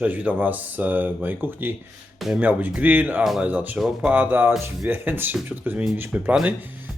Cześć, witam Was e, w mojej kuchni. E, Miał być grill, ale zaczęło padać, więc szybciutko zmieniliśmy plany.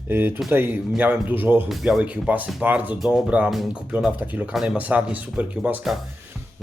E, Tutaj miałem dużo białej kiełbasy, bardzo dobra, kupiona w takiej lokalnej masarni, super kiełbaska.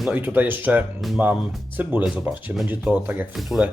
No i tutaj jeszcze mam cebulę, zobaczcie, będzie to tak jak w tytule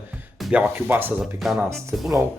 biała kiełbasa zapiekana z cebulą.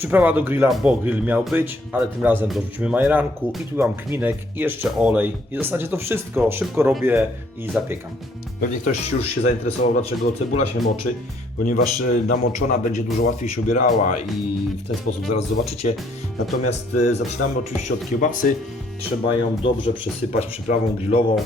Przyprawa do grilla, bo grill miał być, ale tym razem dorzucimy majeranku i tu mam kminek i jeszcze olej. I w zasadzie to wszystko, szybko robię i zapiekam. Pewnie ktoś już się zainteresował, dlaczego cebula się moczy, ponieważ e, namoczona będzie dużo łatwiej się obierała i w ten sposób zaraz zobaczycie. Natomiast e, zaczynamy oczywiście od kiełbasy. Trzeba ją dobrze przesypać przyprawą grillową.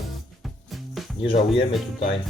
Nie żałujemy tutaj.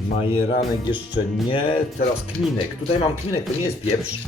Majeranek jeszcze nie. Teraz klinek. Tutaj mam klinek, to nie jest pieprz.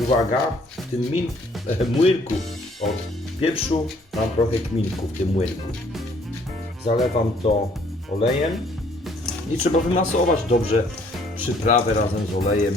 Uwaga, w tym min, młynku od pieprzu mam trochę kminku w tym młynku. Zalewam to olejem i trzeba wymasować dobrze przyprawę razem z olejem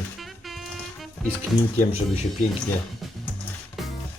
i z kminkiem, żeby się pięknie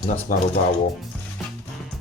nasmarowało.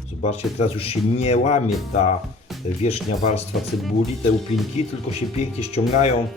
Zobaczcie, teraz już się nie łamie ta wierzchnia warstwa cebuli, te upinki, tylko się pięknie ściągają,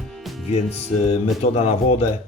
więc e, metoda na wodę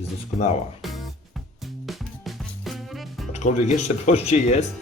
jest doskonała. Aczkolwiek jeszcze prościej jest,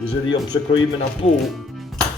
jeżeli ją przekroimy na pół,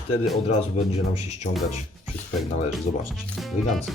wtedy od razu będzie nam się ściągać wszystko jak należy. Zobaczcie, elegancko.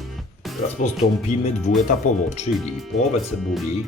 Teraz postąpimy dwuetapowo, czyli połowę cebuli,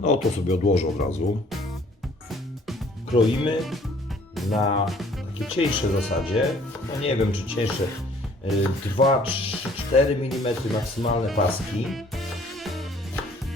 no to sobie odłożę od razu. Kroimy na takie cieńsze zasadzie, no nie wiem czy cieńsze, 2-4 mm maksymalne paski.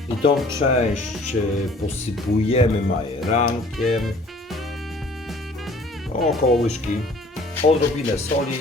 I tą część e, posypujemy majerankiem. Około łyżki. Odrobinę soli.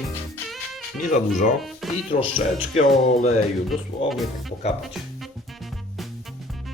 Nie za dużo. I troszeczkę oleju. Dosłownie tak pokapać.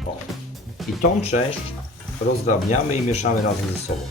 O. I tą część rozdrabniamy i mieszamy razem ze sobą.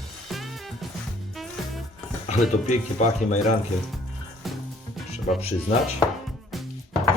Ale to pięknie pachnie majerankiem. Trzeba przyznać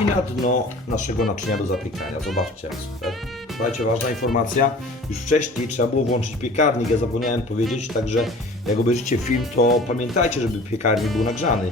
i na dno naszego naczynia do zapiekania. Zobaczcie, super. Słuchajcie, ważna informacja. Już wcześniej trzeba było włączyć piekarnik. Ja zapomniałem powiedzieć, także jak obejrzycie film, to pamiętajcie, żeby piekarnik był nagrzany.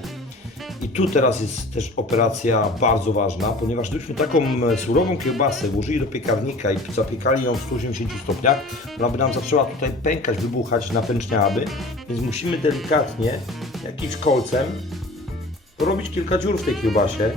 I tu teraz jest też operacja bardzo ważna, ponieważ gdybyśmy taką surową kiełbasę włożyli do piekarnika i zapiekali ją w 180 stopniach, ona by nam zaczęła tutaj pękać, wybuchać, napęczniałaby. Więc musimy delikatnie, jakimś kolcem, porobić kilka dziur w tej kiełbasie,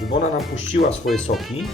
żeby ona nam puściła swoje soki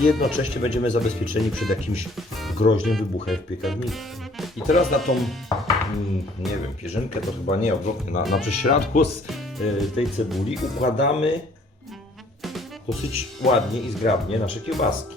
i jednocześnie będziemy zabezpieczeni przed jakimś groźnym wybuchem w piekarniku. I teraz na tą, mm, nie wiem, pierzynkę to chyba nie, odwrotnie, na, na z y, tej cebuli układamy dosyć ładnie i zgrabnie nasze kiełbaski.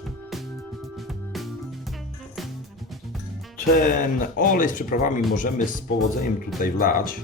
Ten olej z przyprawami możemy z powodzeniem tutaj wlać.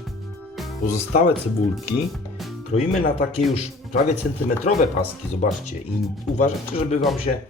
Pozostałe cebulki kroimy na takie już prawie centymetrowe paski, zobaczcie. I uważajcie, żeby Wam się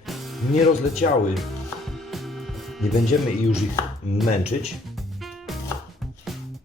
nie rozleciały. Nie będziemy już ich męczyć.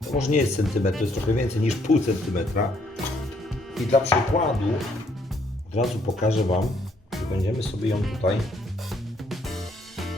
To może nie jest centymetr, to jest trochę więcej niż pół centymetra. I dla przykładu od razu pokażę Wam, że będziemy sobie ją tutaj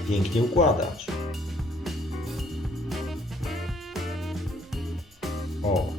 pięknie układać. O,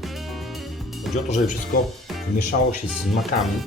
Chodzi o to, żeby wszystko mieszało się z smakami.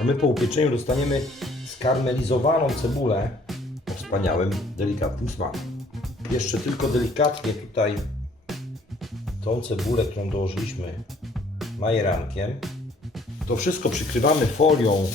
A my po upieczeniu dostaniemy skarmelizowaną cebulę o wspaniałym, delikatnym smaku. Jeszcze tylko delikatnie tutaj tą cebulę, którą dołożyliśmy majerankiem. To wszystko przykrywamy folią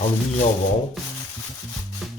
aluminiową,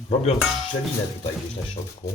robiąc szczelinę tutaj gdzieś na środku,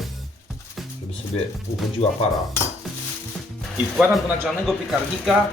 żeby sobie uchodziła para i wkładam do nagrzanego piekarnika.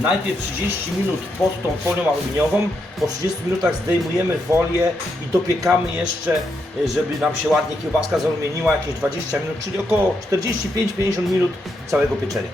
Najpierw 30 minut pod tą folią aluminiową, po 30 minutach zdejmujemy folię i dopiekamy jeszcze, y, żeby nam się ładnie kiełbaska zarumieniła, jakieś 20 minut, czyli około 45-50 minut całego pieczenia.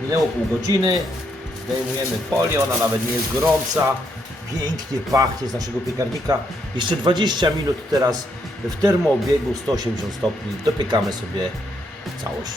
Minęło pół godziny, zdejmujemy folię, ona nawet nie jest gorąca, pięknie pachnie z naszego piekarnika. Jeszcze 20 minut teraz w termoobiegu 180 stopni dopiekamy sobie całość.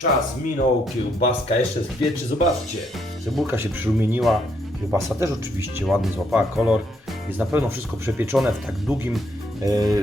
Czas minął, kiełbaska jeszcze skwieczy, zobaczcie. Cebulka się przyrumieniła, kiełbasa też oczywiście ładnie złapała kolor. Jest na pewno wszystko przepieczone w tak długim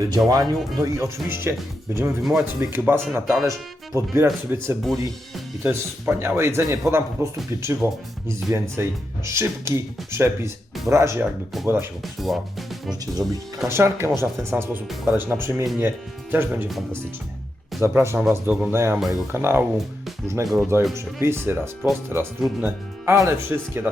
e, działaniu. No i oczywiście będziemy wyjmować sobie kiełbasę na talerz, podbierać sobie cebuli i to jest wspaniałe jedzenie. Podam po prostu pieczywo, nic więcej. Szybki przepis, w razie jakby pogoda się popsuła, możecie zrobić kaszarkę, można w ten sam sposób układać naprzemiennie, też będzie fantastycznie. Zapraszam Was do oglądania mojego kanału, różnego rodzaju przepisy, raz proste, raz trudne, ale wszystkie da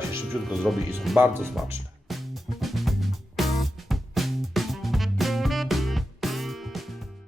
się szybciutko zrobić i są bardzo smaczne.